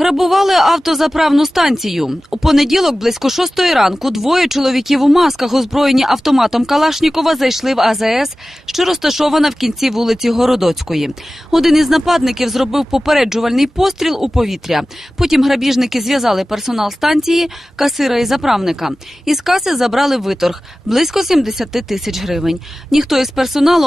Грабували автозаправну станцію. У понеділок близько шостої ранку двоє чоловіків у масках, озброєні автоматом Калашнікова, зайшли в АЗС, що розташована в кінці вулиці Городоцької. Один із нападників зробив попереджувальний постріл у повітря. Потім грабіжники зв'язали персонал станції, касира і заправника. Із каси забрали виторг – близько 70 тисяч гривень. Ніхто із персоналу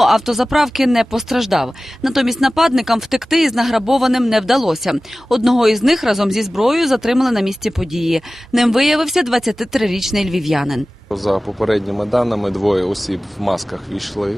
автозаправки не постраждав. Натомість нападникам втекти із награбованим не вдалося. Одного із них разом зі зброєю затримали на місці події. Ним виявився 23-річний львів'янин. За попередніми даними, двоє осіб в масках війшли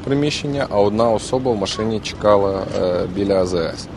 в приміщення, а одна особа в машині чекала е, біля АЗС.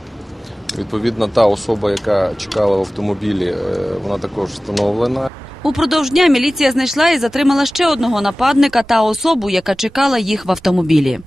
Відповідно, та особа, яка чекала в автомобілі, е, вона також встановлена. Упродовж дня міліція знайшла і затримала ще одного нападника та особу, яка чекала їх в автомобілі.